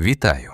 Вітаю!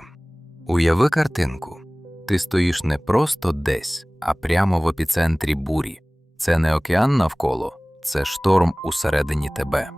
Уяви картинку. Ти стоїш не просто десь, а прямо в епіцентрі бурі. Це не океан навколо, це шторм усередині тебе.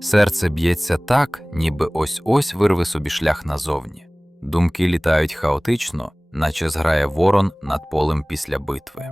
Серце б'ється так, ніби ось ось вирве собі шлях назовні. Думки літають хаотично, наче зграє ворон над полем після битви.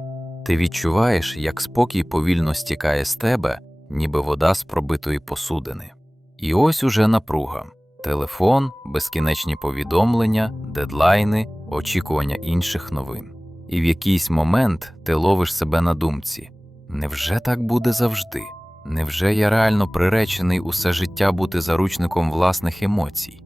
Ти відчуваєш, як спокій повільно стікає з тебе, ніби вода з пробитої посудини. І ось уже напруга. Телефон, безкінечні повідомлення, дедлайни, очікування інших новин. І в якийсь момент ти ловиш себе на думці: невже так буде завжди? Невже я реально приречений усе життя бути заручником власних емоцій?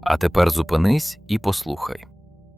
А тепер зупинись і послухай.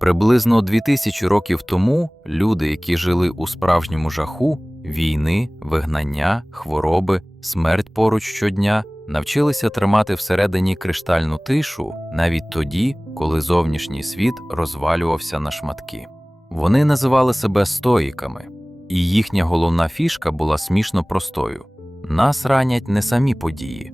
Приблизно 2000 років тому люди, які жили у справжньому жаху війни, вигнання, хвороби, смерть поруч щодня, навчилися тримати всередині криштальну тишу навіть тоді, коли зовнішній світ розвалювався на шматки. Вони називали себе стоїками, і їхня головна фішка була смішно простою: нас ранять не самі події,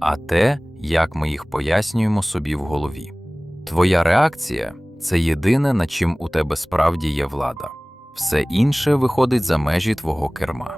а те, як ми їх пояснюємо собі в голові. Твоя реакція це єдине, над чим у тебе справді є влада. Все інше виходить за межі твого керма.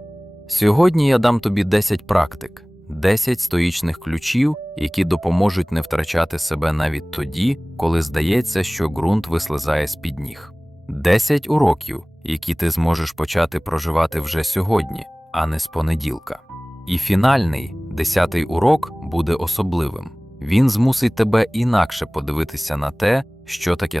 Сьогодні я дам тобі 10 практик, 10 стоїчних ключів, які допоможуть не втрачати себе навіть тоді, коли здається, що ґрунт вислизає з під ніг. 10 уроків, які ти зможеш почати проживати вже сьогодні, а не з понеділка. І фінальний, десятий урок буде особливим. Він змусить тебе інакше подивитися на те, що таке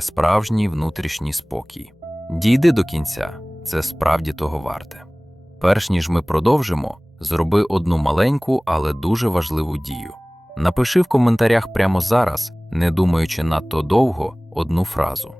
справжній внутрішній спокій. Дійди до кінця, це справді того варте. Перш ніж ми продовжимо, зроби одну маленьку, але дуже важливу дію. Напиши в коментарях прямо зараз, не думаючи надто довго, одну фразу.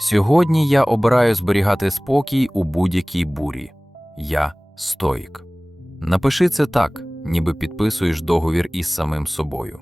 Сьогодні я обираю зберігати спокій у будь-якій бурі. Я стоїк. Напиши це так, ніби підписуєш договір із самим собою.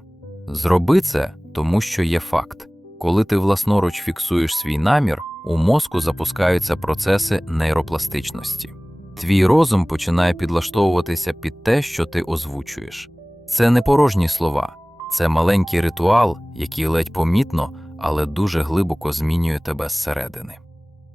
Зроби це, тому що є факт. Коли ти власноруч фіксуєш свій намір, у мозку запускаються процеси нейропластичності. Твій розум починає підлаштовуватися під те, що ти озвучуєш. Це не порожні слова, це маленький ритуал, який ледь помітно, але дуже глибоко змінює тебе зсередини.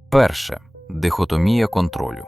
Перше дихотомія контролю.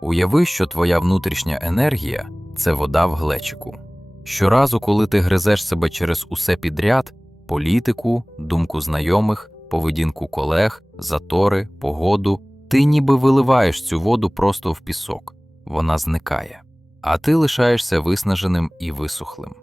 Уяви, що твоя внутрішня енергія це вода в глечику. Щоразу, коли ти гризеш себе через усе підряд політику, думку знайомих, поведінку колег, затори, погоду, ти ніби виливаєш цю воду просто в пісок, вона зникає, а ти лишаєшся виснаженим і висухлим.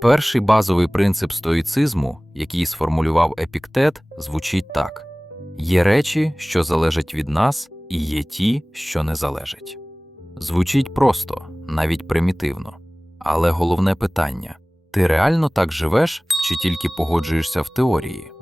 Перший базовий принцип стоїцизму, який сформулював епіктет, звучить так: є речі, що залежать від нас, і є ті, що не залежать. Звучить просто, навіть примітивно. Але головне питання ти реально так живеш чи тільки погоджуєшся в теорії?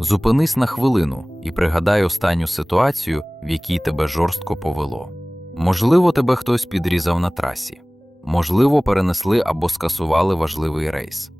Зупинись на хвилину і пригадай останню ситуацію, в якій тебе жорстко повело. Можливо, тебе хтось підрізав на трасі, можливо, перенесли або скасували важливий рейс.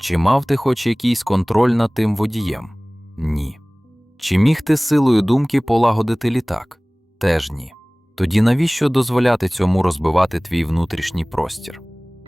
Чи мав ти хоч якийсь контроль над тим водієм? Ні. Чи міг ти силою думки полагодити літак? Теж ні. Тоді навіщо дозволяти цьому розбивати твій внутрішній простір?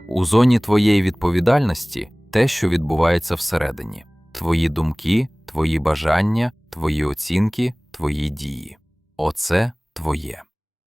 У зоні твоєї відповідальності те, що відбувається всередині, твої думки, твої бажання, твої оцінки, твої дії. Оце твоє.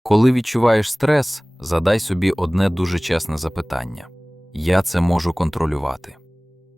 Коли відчуваєш стрес, задай собі одне дуже чесне запитання: я це можу контролювати.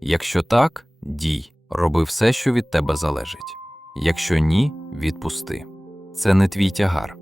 Якщо так, дій, роби все, що від тебе залежить. Якщо ні, відпусти. Це не твій тягар.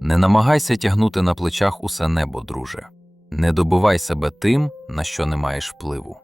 Не намагайся тягнути на плечах усе небо, друже. Не добивай себе тим, на що не маєш впливу.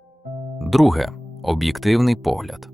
Друге об'єктивний погляд.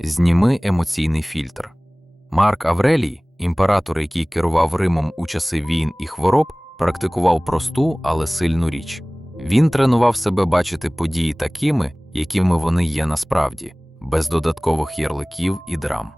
Зніми емоційний фільтр. Марк Аврелій, імператор, який керував Римом у часи війн і хвороб, практикував просту, але сильну річ. Він тренував себе бачити події такими, якими вони є насправді, без додаткових ярликів і драм.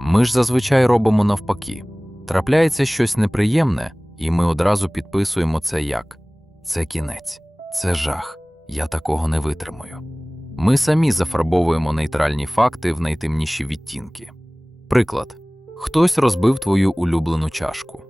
Ми ж зазвичай робимо навпаки. Трапляється щось неприємне, і ми одразу підписуємо це як це кінець, це жах, я такого не витримую. Ми самі зафарбовуємо нейтральні факти в найтемніші відтінки. Приклад: хтось розбив твою улюблену чашку.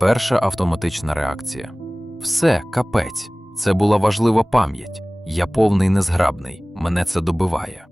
Перша автоматична реакція: Все, капець, це була важлива пам'ять. Я повний незграбний, мене це добиває.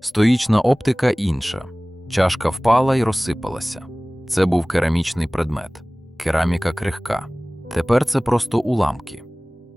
Стоїчна оптика інша. Чашка впала і розсипалася. Це був керамічний предмет, кераміка крихка. Тепер це просто уламки.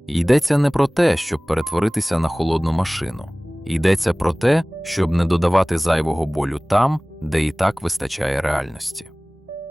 Йдеться не про те, щоб перетворитися на холодну машину. Йдеться про те, щоб не додавати зайвого болю там, де і так вистачає реальності.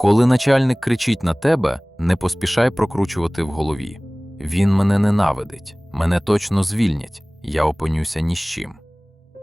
Коли начальник кричить на тебе, не поспішай прокручувати в голові. Він мене ненавидить, мене точно звільнять, я опинюся ні з чим.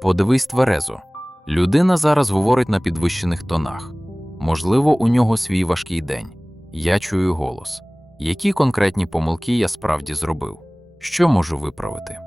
Подивись тверезо. Людина зараз говорить на підвищених тонах. Можливо, у нього свій важкий день. Я чую голос. Які конкретні помилки я справді зробив? Що можу виправити?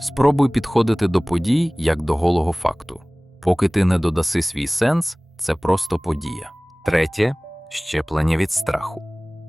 Спробуй підходити до подій як до голого факту. Поки ти не додаси свій сенс, це просто подія. Третє щеплення від страху.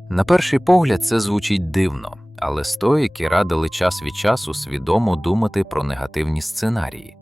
На перший погляд, це звучить дивно, але стоїки радили час від часу свідомо думати про негативні сценарії.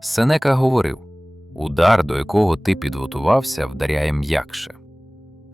Сенека говорив: удар, до якого ти підготувався, вдаряє м'якше.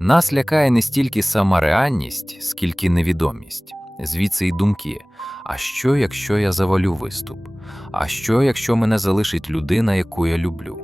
Нас лякає не стільки сама реальність, скільки невідомість, звідси й думки. А що, якщо я завалю виступ? А що, якщо мене залишить людина, яку я люблю?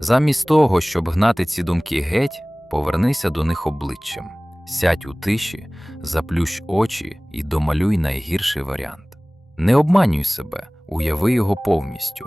Замість того, щоб гнати ці думки геть, повернися до них обличчям, сядь у тиші, заплющ очі і домалюй найгірший варіант. Не обманюй себе, уяви його повністю.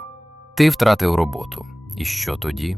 Ти втратив роботу. І що тоді?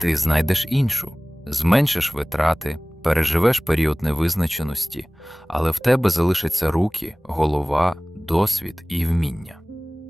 Ти знайдеш іншу, зменшиш витрати, переживеш період невизначеності, але в тебе залишаться руки, голова, досвід і вміння.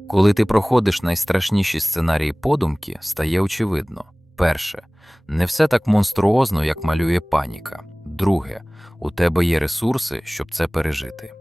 Коли ти проходиш найстрашніші сценарії подумки, стає очевидно: перше, не все так монструозно, як малює паніка. Друге, у тебе є ресурси, щоб це пережити.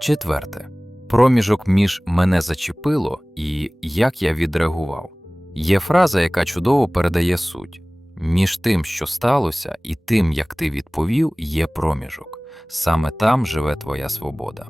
Четверте, проміжок між мене зачепило і як я відреагував. Є фраза, яка чудово передає суть. Між тим, що сталося, і тим, як ти відповів, є проміжок. Саме там живе твоя свобода.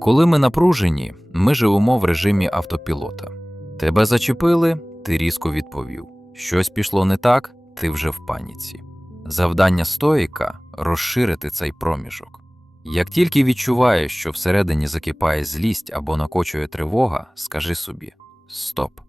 Коли ми напружені, ми живемо в режимі автопілота. Тебе зачепили, ти різко відповів. Щось пішло не так, ти вже в паніці. Завдання стоїка розширити цей проміжок. Як тільки відчуваєш, що всередині закипає злість або накочує тривога, скажи собі: Стоп.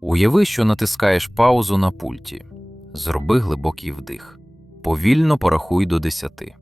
Уяви, що натискаєш паузу на пульті. Зроби глибокий вдих. Повільно порахуй до десяти.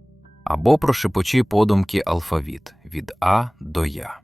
Або прошепочи подумки алфавіт від А до Я.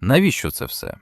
Навіщо це все?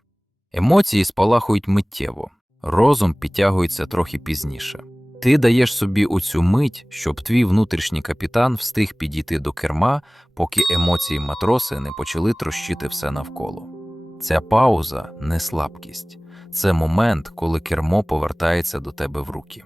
Емоції спалахують миттєво, розум підтягується трохи пізніше. Ти даєш собі оцю мить, щоб твій внутрішній капітан встиг підійти до керма, поки емоції матроси не почали трощити все навколо. Ця пауза не слабкість, це момент, коли кермо повертається до тебе в руки.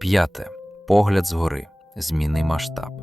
П'яте погляд згори, зміни масштаб.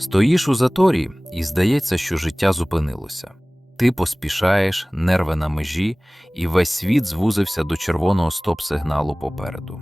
Стоїш у заторі, і здається, що життя зупинилося. Ти поспішаєш, нерви на межі, і весь світ звузився до червоного стоп-сигналу попереду.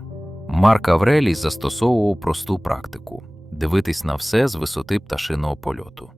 Марк Аврелій застосовував просту практику дивитись на все з висоти пташиного польоту.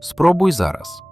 Спробуй зараз.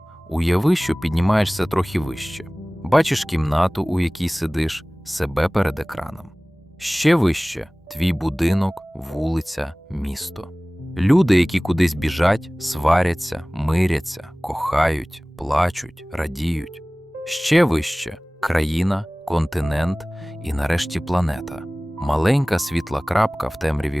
Уяви, що піднімаєшся трохи вище, бачиш кімнату, у якій сидиш, себе перед екраном. Ще вище твій будинок, вулиця, місто. Люди, які кудись біжать, сваряться, миряться, кохають, плачуть, радіють. Ще вище країна, континент і нарешті планета маленька світла крапка в темряві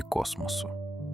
космосу.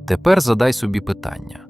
Тепер задай собі питання: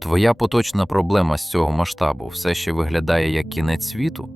твоя поточна проблема з цього масштабу все ще виглядає як кінець світу?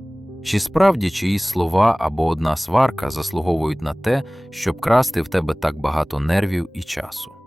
Чи справді чиїсь слова або одна сварка заслуговують на те, щоб красти в тебе так багато нервів і часу?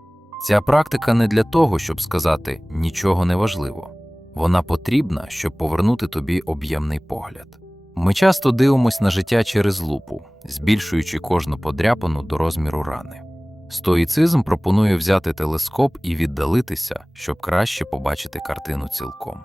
Ця практика не для того, щоб сказати нічого не важливо. Вона потрібна, щоб повернути тобі об'ємний погляд. Ми часто дивимося на життя через лупу, збільшуючи кожну подряпану до розміру рани. Стоїцизм пропонує взяти телескоп і віддалитися, щоб краще побачити картину цілком.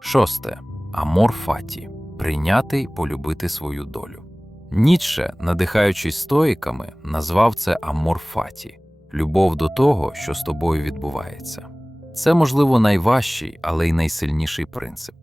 Шосте амор фаті прийняти й полюбити свою долю. Ніцше, надихаючись стоїками, назвав це амор фаті любов до того, що з тобою відбувається. Це, можливо, найважчий, але й найсильніший принцип.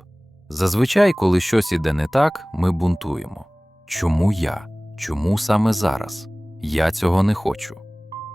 Зазвичай, коли щось іде не так, ми бунтуємо. Чому я? Чому саме зараз? Я цього не хочу.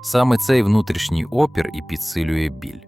Саме цей внутрішній опір і підсилює біль.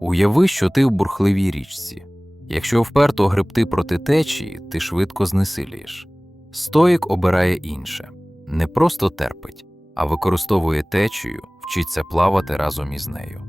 Уяви, що ти в бурхливій річці. Якщо вперто гребти проти течії, ти швидко знесилієш. Стоїк обирає інше не просто терпить, а використовує течію, вчиться плавати разом із нею.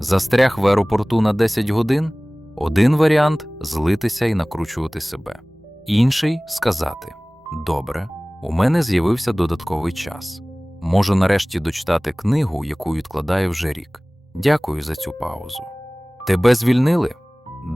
Застряг в аеропорту на 10 годин. Один варіант злитися і накручувати себе. Інший сказати: Добре, у мене з'явився додатковий час. Можу нарешті дочитати книгу, яку відкладаю вже рік. Дякую за цю паузу. Тебе звільнили?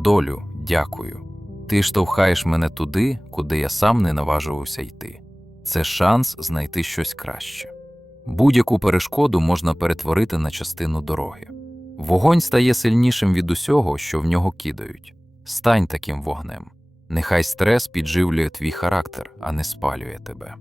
Долю, дякую. Ти штовхаєш мене туди, куди я сам не наважувався йти. Це шанс знайти щось краще. Будь-яку перешкоду можна перетворити на частину дороги. Вогонь стає сильнішим від усього, що в нього кидають. Стань таким вогнем. Нехай стрес підживлює твій характер, а не спалює тебе.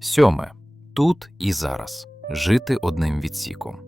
Сьоме. Тут і зараз жити одним відсіком.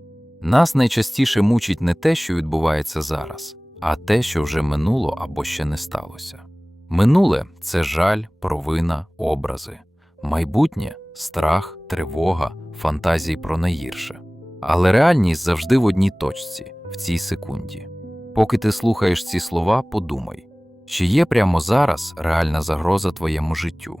Нас найчастіше мучить не те, що відбувається зараз, а те, що вже минуло або ще не сталося. Минуле це жаль, провина, образи, майбутнє страх, тривога, фантазії про найгірше. Але реальність завжди в одній точці, в цій секунді. Поки ти слухаєш ці слова, подумай, чи є прямо зараз реальна загроза твоєму життю?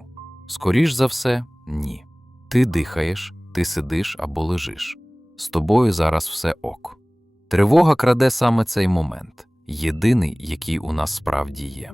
Скоріш за все, ні. Ти дихаєш, ти сидиш або лежиш. З тобою зараз все ок. Тривога краде саме цей момент, єдиний, який у нас справді є.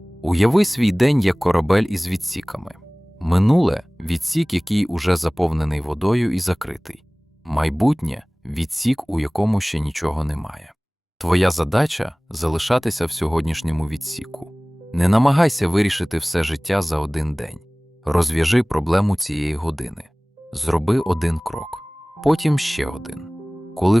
Уяви свій день як корабель із відсіками. Минуле відсік, який уже заповнений водою і закритий. Майбутнє відсік, у якому ще нічого немає. Твоя задача залишатися в сьогоднішньому відсіку. Не намагайся вирішити все життя за один день. Розв'яжи проблему цієї години. Зроби один крок, потім ще один. Коли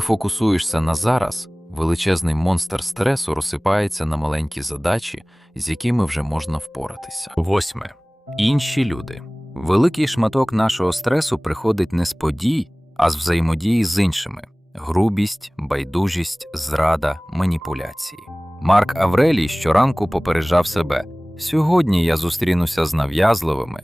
фокусуєшся на зараз, величезний монстр стресу розсипається на маленькі задачі, з якими вже можна впоратися. Восьме. Інші люди. Великий шматок нашого стресу приходить не з подій, а з взаємодії з іншими: грубість, байдужість, зрада, маніпуляції. Марк Аврелій щоранку попереджав себе: сьогодні я зустрінуся з нав'язливими,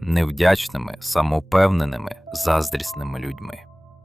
невдячними, самовпевненими, заздрісними людьми.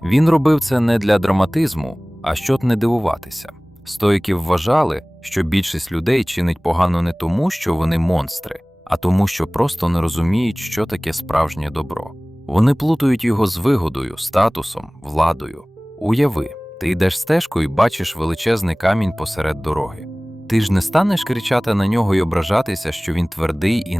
Він робив це не для драматизму, а щоб не дивуватися. Стоїки вважали, що більшість людей чинить погано не тому, що вони монстри, а тому, що просто не розуміють, що таке справжнє добро. Вони плутають його з вигодою, статусом, владою. Уяви, ти йдеш стежкою і бачиш величезний камінь посеред дороги. Ти ж не станеш кричати на нього і ображатися, що він твердий і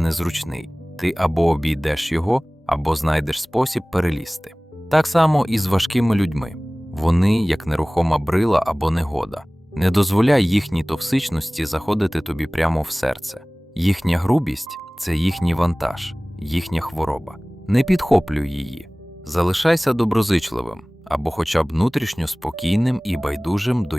незручний. Ти або обійдеш його, або знайдеш спосіб перелізти. Так само і з важкими людьми. Вони, як нерухома брила або негода. Не дозволяй їхній товсичності заходити тобі прямо в серце. Їхня грубість це їхній вантаж, їхня хвороба. Не підхоплюй її. Залишайся доброзичливим або хоча б внутрішньо спокійним і байдужим до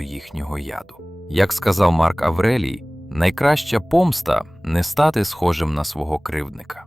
їхнього яду. Як сказав Марк Аврелій, найкраща помста не стати схожим на свого кривдника.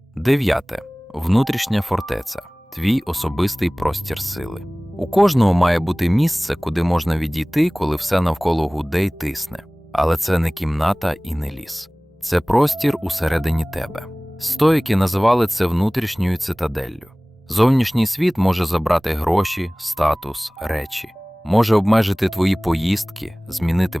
Дев'яте. Внутрішня фортеця твій особистий простір сили. У кожного має бути місце, куди можна відійти, коли все навколо гуде й тисне. Але це не кімната і не ліс. Це простір усередині тебе. Стоїки називали це внутрішньою цитаделлю. Зовнішній світ може забрати гроші, статус, речі, може обмежити твої поїздки, змінити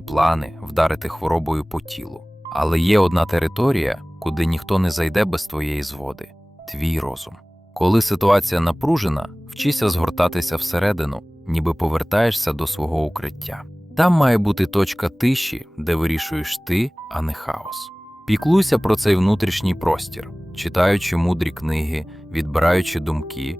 плани, вдарити хворобою по тілу. Але є одна територія, куди ніхто не зайде без твоєї згоди твій розум. Коли ситуація напружена, вчися згортатися всередину, ніби повертаєшся до свого укриття. Там має бути точка тиші, де вирішуєш ти, а не хаос. Піклуйся про цей внутрішній простір, читаючи мудрі книги, відбираючи думки,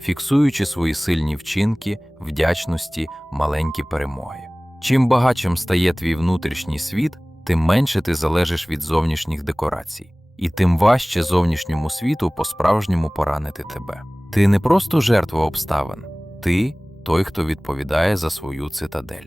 фіксуючи свої сильні вчинки, вдячності, маленькі перемоги. Чим багатшим стає твій внутрішній світ, тим менше ти залежиш від зовнішніх декорацій, і тим важче зовнішньому світу по-справжньому поранити тебе. Ти не просто жертва обставин, ти той, хто відповідає за свою цитадель.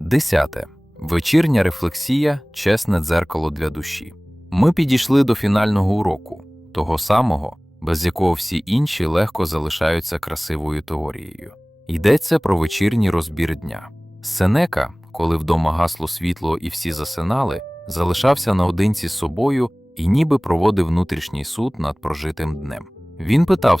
Десяте. Вечірня рефлексія чесне дзеркало для душі. Ми підійшли до фінального уроку, того самого, без якого всі інші легко залишаються красивою теорією. Йдеться про вечірній розбір дня. Сенека, коли вдома гасло світло і всі засинали, залишався наодинці з собою і ніби проводив внутрішній суд над прожитим днем. Він питав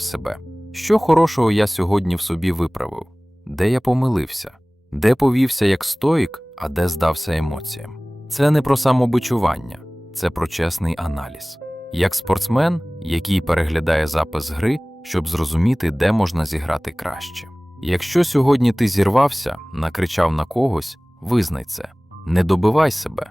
себе, що хорошого я сьогодні в собі виправив, де я помилився, де повівся як стоїк, а де здався емоціям. Це не про самобичування, це про чесний аналіз. Як спортсмен, який переглядає запис гри, щоб зрозуміти, де можна зіграти краще. Якщо сьогодні ти зірвався, накричав на когось, визнай це. Не добивай себе,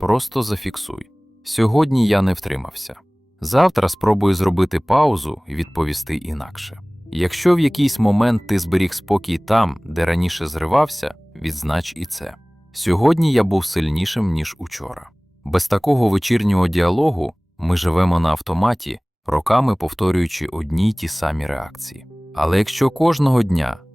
просто зафіксуй. Сьогодні я не втримався. Завтра спробую зробити паузу і відповісти інакше. Якщо в якийсь момент ти зберіг спокій там, де раніше зривався, відзнач і це. Сьогодні я був сильнішим, ніж учора. Без такого вечірнього діалогу ми живемо на автоматі, роками повторюючи одні й ті самі реакції. Але якщо кожного дня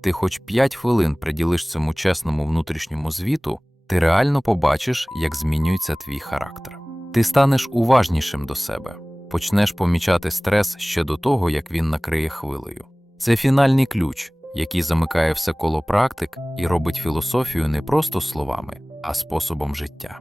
ти хоч 5 хвилин приділиш цьому чесному внутрішньому звіту, ти реально побачиш, як змінюється твій характер. Ти станеш уважнішим до себе, почнеш помічати стрес ще до того, як він накриє хвилею. Це фінальний ключ, який замикає все коло практик і робить філософію не просто словами, а способом життя.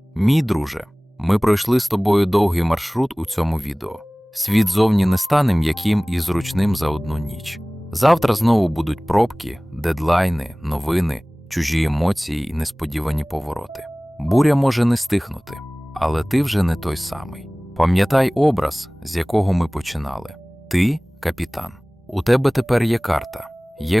Мій друже, ми пройшли з тобою довгий маршрут у цьому відео. Світ зовні не стане м'яким і зручним за одну ніч. Завтра знову будуть пробки, дедлайни, новини, чужі емоції і несподівані повороти. Буря може не стихнути, але ти вже не той самий. Пам'ятай образ, з якого ми починали. Ти капітан. У тебе тепер є карта, є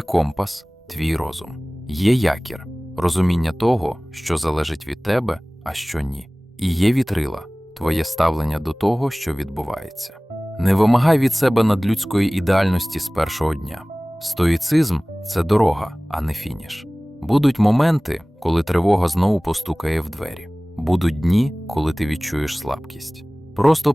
компас, твій розум, є якір, розуміння того, що залежить від тебе, а що ні. І є вітрила, твоє ставлення до того, що відбувається. Не вимагай від себе надлюдської ідеальності з першого дня. Стоїцизм це дорога, а не фініш. Будуть моменти, коли тривога знову постукає в двері. Будуть дні, коли ти відчуєш слабкість. Просто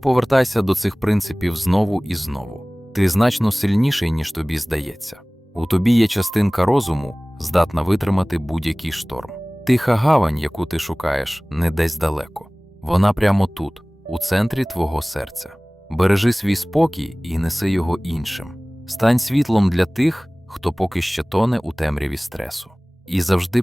повертайся до цих принципів знову і знову. Ти значно сильніший, ніж тобі здається. У тобі є частинка розуму, здатна витримати будь-який шторм. Тиха гавань, яку ти шукаєш, не десь далеко. Вона прямо тут, у центрі твого серця. Бережи свій спокій і неси його іншим. Стань світлом для тих, хто поки ще тоне у темряві стресу. І завжди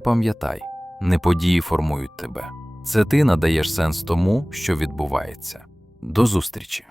пам'ятай, не події формують тебе. Це ти надаєш сенс тому, що відбувається. До зустрічі!